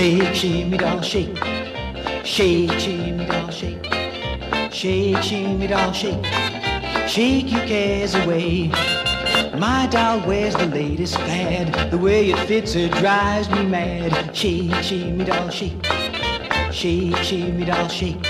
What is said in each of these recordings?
Shake, shimmy doll, shake. Shake, shimmy doll, shake. Shake, shimmy doll, shake. Shake your cares away. My doll wears the latest fad. The way it fits her drives me mad. Shake, shimmy doll, shake. Shake, shimmy doll, shake.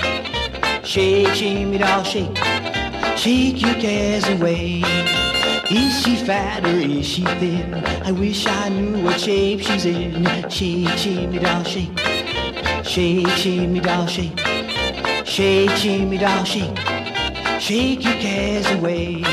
Shake, shimmy doll, shake. Shake your cares away. Is she fat or is she thin? I wish I knew what shape she's in. Shake, shimmy doll, shake. Shake, shimmy doll, shake. Shake, shimmy doll, shake. Shake your cares away.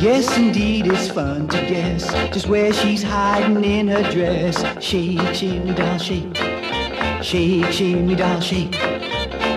Yes, indeed, it's fun to guess just where she's hiding in her dress. Shake, shimmy doll, shake. Shake, shimmy doll, shake.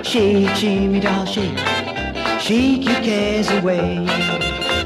Shake, shimmy doll, shake. Shake your cares away.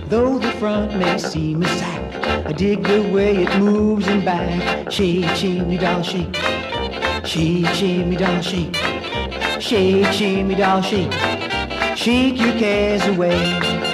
Though the front may seem a sack, I dig the way it moves and back. Shake, shimmy doll, shake. Shake, shimmy doll, shake. Shake, shimmy doll, shake. Shake your cares away.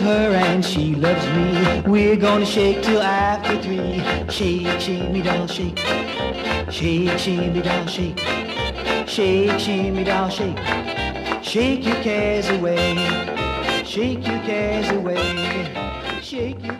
Love her and she loves me. We're gonna shake till after three. Shake, shimmy doll, shake. Shake, shimmy doll, shake. Shake, shimmy doll, shake. Shake your cares away. Shake your cares away. Shake your